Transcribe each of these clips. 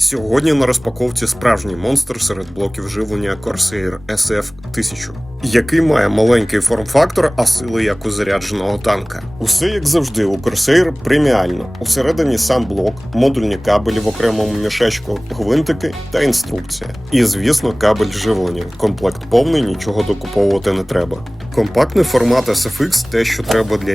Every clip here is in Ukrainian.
Сьогодні на розпаковці справжній монстр серед блоків живлення Corsair SF 1000, який має маленький форм-фактор, а сили як у зарядженого танка. Усе як завжди у Corsair преміально. Усередині сам блок, модульні кабелі в окремому мішечку, гвинтики та інструкція. І, звісно, кабель живлення. Комплект повний, нічого докуповувати не треба. Компактний формат SFX те, що треба для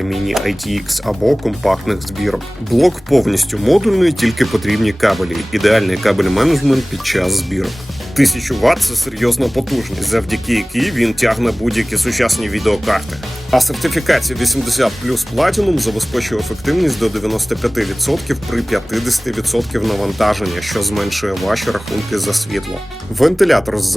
міні ITX або компактних збірок. Блок повністю модульний, тільки потрібні кабелі. Ідеальний кабель менеджмент під час збірок. 1000 Вт – це серйозна потужність, завдяки якій він тягне будь-які сучасні відеокарти. А сертифікація 80 плюс Platinum забезпечує ефективність до 95% при 50% навантаження, що зменшує ваші рахунки за світло. Вентилятор з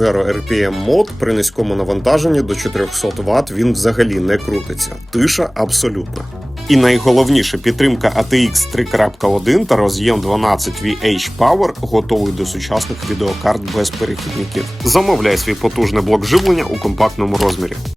Zero RPM мод при низькому навантаженні до 400 Вт він взагалі не крутиться. Тиша абсолютна. І найголовніше підтримка ATX 3.1 та роз'єм 12 VH Power готовий до сучасних відеокарт без перехідників. Замовляй свій потужний блок живлення у компактному розмірі.